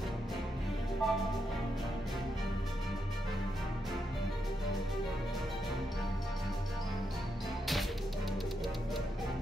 Thank you.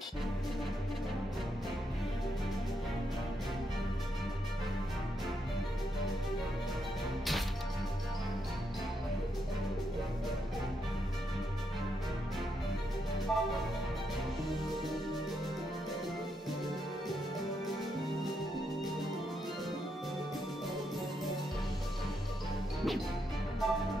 Thank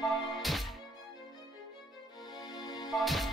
Thank you.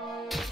Música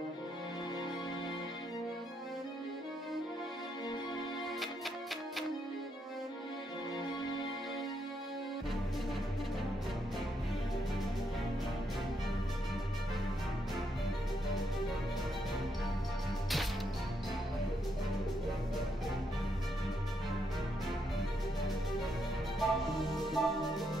Música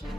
Thank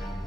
you.